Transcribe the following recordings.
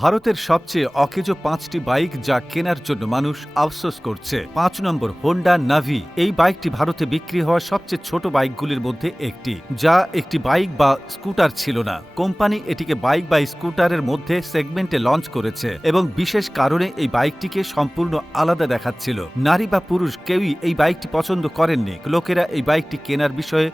ভারতের সবচেয়ে অকেজো পাঁচটি বাইক যা কেনার জন্য মানুষ আফসোস করছে। পাঁচ নম্বর হোন্ডা নাভি। এই বাইকটি ভারতে বিক্রি হওয়া সবচেয়ে ছোট বাইকগুলির মধ্যে একটি, যা একটি বাইক বা স্কুটার ছিল না। কোম্পানি এটিকে বাইক বা স্কুটারের মধ্যে সেগমেন্টে লঞ্চ করেছে এবং বিশেষ কারণে এই বাইকটিকে সম্পূর্ণ আলাদা দেখাচ্ছিল। নারী বা পুরুষ কেউই এই বাইকটি পছন্দ করেননি। লোকেরা এই বাইকটি কেনার বিষয়ে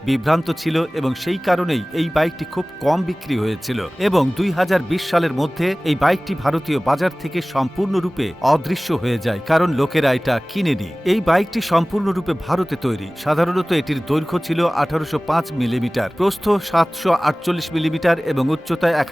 বিভ্রান্ত ছিল এবং সেই কারণেই এই বাইকটি খুব কম বিক্রি হয়েছিল। এবং দুই হাজার বিশ সালের মধ্যে এই বাইকটি ভারতীয় বাজার থেকে সম্পূর্ণরূপে অদৃশ্য হয়ে যায়, কারণ লোকেরা এটা কিনেনি। এই বাইকটি সম্পূর্ণরূপে ভারতে তৈরি। সাধারণত এটির দৈর্ঘ্য ছিল আঠারোশো মিলিমিটার, প্রস্থ সাতশো আটচল্লিশ মিলিমিটার এবং উচ্চতায় এক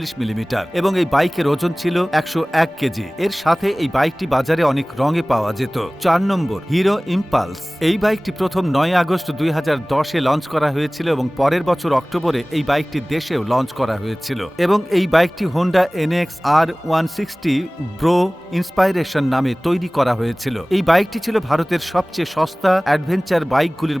মিলিমিটার, এবং এই বাইকের ওজন ছিল একশো এক কেজি। এর সাথে এই বাইকটি বাজারে অনেক রঙে পাওয়া যেত। চার নম্বর, হিরো ইম্পালস। এই বাইকটি প্রথম নয় আগস্ট দুই হাজার দশে লঞ্চ করা হয়েছিল এবং পরের বছর অক্টোবরে এই বাইকটি দেশেও লঞ্চ করা হয়েছিল। এবং এই বাইকটি Honda NX R one sixty Bros inspiration নামে তৈরি করা হয়েছিল। এই বাইকটি ছিল ভারতের সবচেয়ে সস্তা অ্যাডভেঞ্চার বাইকগুলির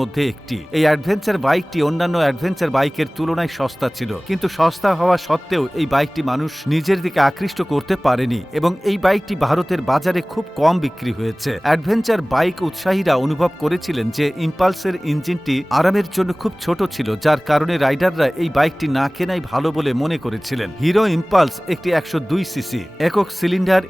মধ্যে একটি। এই অ্যাডভেঞ্চার বাইকটি অন্যান্য অ্যাডভেঞ্চার বাইকের তুলনায় সস্তা ছিল, কিন্তু সস্তা হওয়া সত্ত্বেও এই বাইকটি মানুষ নিজের দিকে আকৃষ্ট করতে পারেনি এবং এই বাইকটি ভারতের বাজারে খুব কম বিক্রি হয়েছে। অ্যাডভেঞ্চার বাইক উৎসাহীরা অনুভব করেছিলেন যে ইম্পালসের ইঞ্জিনটি আরামের জন্য খুব ছোট ছিল, যার কারণে রাইডাররা এই বাইকটি না কেনাই ভালো বলে মনে করেছিলেন। হিরো ইম্পালস একটি একশো দুই সিসি। একক সিলিন্ডার,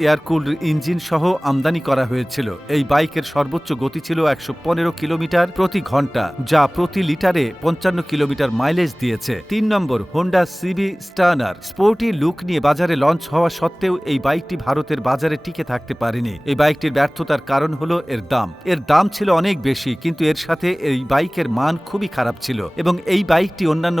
এয়ার কুল্ড ইঞ্জিন সহ আমদানি করা হয়েছিল। এই বাইকের সর্বোচ্চ গতি ছিল একশো পনেরো কিলোমিটার প্রতি ঘণ্টা, যা প্রতি লিটারে পঞ্চান্ন কিলোমিটার মাইলেজ দিয়েছে। তিন নম্বর, Honda CB stunner sporty look নিয়ে বাজারে লঞ্চ হওয়া সত্ত্বেও এই বাইকটি ভারতের বাজারে টিকে থাকতে পারেনি। এই বাইকটির ব্যর্থতার কারণ হলো এর দাম। এর দাম ছিল অনেক বেশি, কিন্তু এর সাথে এই বাইকের মান খুবই খারাপ ছিল এবং এই বাইকটি অন্যান্য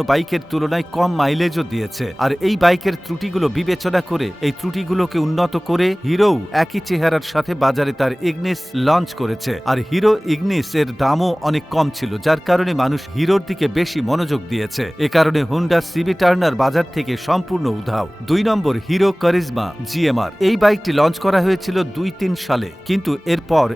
বাইকের তুলনায় কম মাইলেজও দিয়েছে। আর এই বাইকের ত্রুটিগুলো বিবেচনা করে এই ত্রুটিগুলোকে উন্নত করে হিরোও একই চেহারার সাথে বাজারে তার ইগনিস লঞ্চ করেছে। আর হিরো ইগনিস এর দামও অনেক কম ছিল, যার কারণে মানুষ হিরোর দিকে বেশি মনোযোগ দিয়েছে। এ কারণে হোন্ডা সিবি টার্নার বাজার থেকে সম্পূর্ণ উধাও। দুই নম্বর হিরো কারিজমা, জিএমআর। এই বাইকটি লঞ্চ করা হয়েছিল দুই তিন সালে, কিন্তু এরপর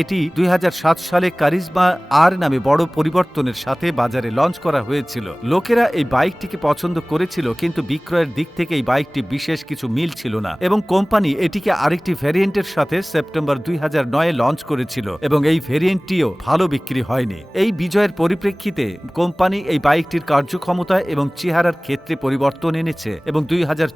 এটি দুই হাজার সাত সালে কারিজমা আর নামে বড় পরিবর্তনের সাথে বাজারে লঞ্চ করা হয়েছিল। লোকেরা এই বাইকটিকে পছন্দ করেছিল, কিন্তু বিক্রয়ের দিক থেকে এই বাইকটি বিশেষ কিছু মিল ছিল না এবং কোম্পানি এটিকে আরেকটি ভ্যারিয়েন্টের সাথে সেপ্টেম্বর দুই হাজার নয়ে লঞ্চ করেছিল এবং এই ভ্যারিয়েন্টটিও ভালো বিক্রি হয়নি। এই বিজয়ের পরিপ্রেক্ষিতে কোম্পানি এই বাইকটির কার্যক্ষমতা এবং চেহারার ক্ষেত্রে পরিবর্তন এনেছে এবং দুই হাজার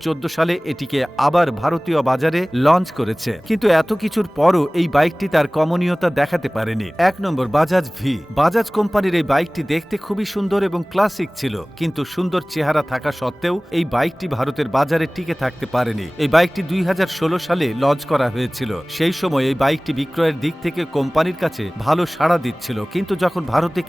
চোদ্দ সালে এটিকে আবার ভারতীয় বাজারে লঞ্চ করেছে। কিন্তু এত কিছুর পরও এই বাইকটি তার কমনীয়তা দেখাতে পারেনি। এক নম্বর বাজাজ ভি। বাজাজ কোম্পানির এই বাইকটি দেখতে খুবই সুন্দর এবং ক্লাসিক ছিল, কিন্তু সুন্দর চেহারা থাকা সত্ত্বেও এই বাইকটি ভারতের বাজারে টিকে থাকতে পারেনি। এই বাইকটি দুই হাজার ষোলো সালে লঞ্চ করা হয়েছিল। সেই সময় এই বাইকটি বিক্রয়ের দিক থেকে কোম্পানির কাছে ভালো সাড়া দিচ্ছিল। কিন্তু যখন ভারতে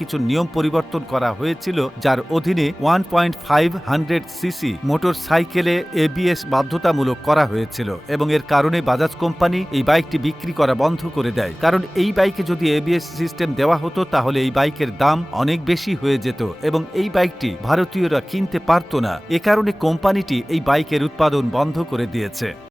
কিছু নিয়ম পরিবর্তন করা হয়েছিল, যার অধীনে one point five hundred CC motor সাইকেলে এবিএস বাধ্যতামূলক করা হয়েছিল এবং এর কারণে বাজাজ কোম্পানি এই বাইকটি বিক্রি করা বন্ধ করে দেয়। কারণ এই বাইকে যদি এবিএস সিস্টেম দেওয়া হতো, তাহলে এই বাইকের দাম অনেক বেশি হয়ে যেত এবং এই বাইকটি ভারতীয়রা কিনতে পারত না। এ কারণে কোম্পানিটি এই বাইকের উৎপাদন বন্ধ করে দিয়েছে।